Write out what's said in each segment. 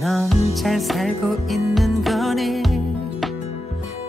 넌 잘 살고 있는 거니?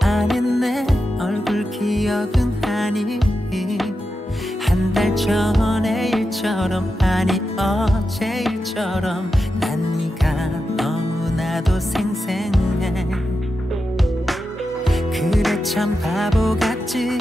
아니 내 얼굴 기억은 하니? 한 달 전의 일처럼 아니 어제 일처럼 난 네가 너무나도 생생해. 그래 참 바보 같지?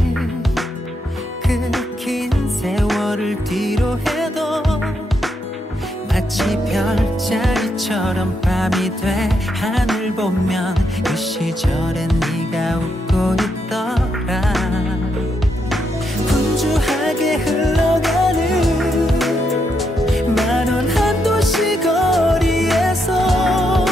그 긴 세월을 뒤로 해도 별자리처럼 밤이 돼 하늘 보면 그 시절엔 네가 웃고 있더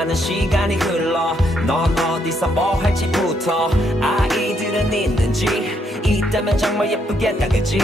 많은 시간이 흘러 넌 어디서 뭐 할지부터 아이들은 있는지 있다면 정말 예쁘겠다 그지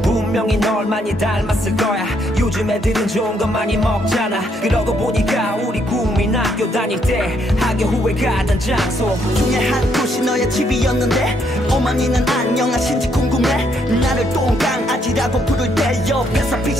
분명히 널 많이 닮았을 거야. 요즘 애들은 좋은 거 많이 먹잖아. 그러고 보니까 우리 국민학교 다닐 때 학교 후에 가던 장소 중에 한 곳이 너의 집이었는데 어머니는 안녕하신지 궁금해. 나를 똥강아지라고 부를 때 옆에서 피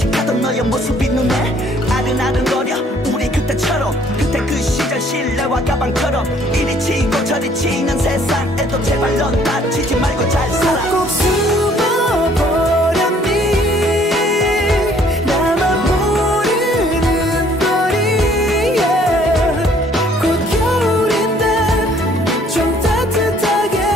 César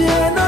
cielo.